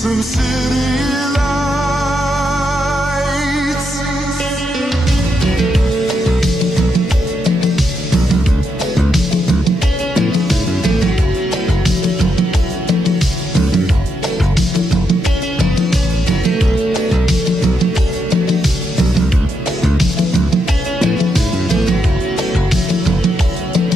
some city